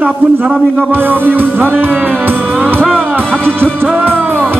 나쁜 사람인가 봐요 미운 사람. 자 같이 춤춰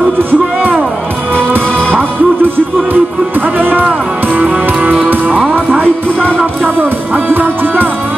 박수 주시고 박수 주실 분은 이쁜 사내야! 아 다 이쁘다 남자들 박수 잘 친다!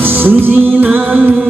순진한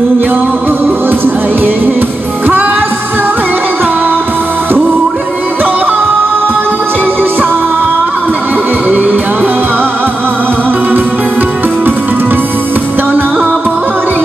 떠나버린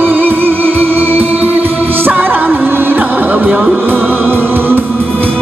사람이라면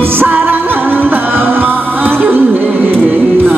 사랑한다 말은 했나.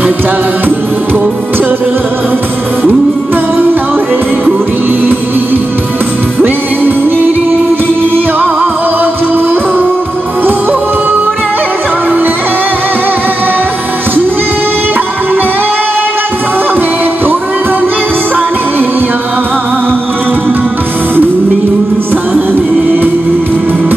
활짝 핀 꽃처럼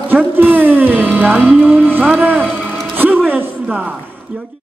네 박현진 얄미운 사내 수고했습니다. 여기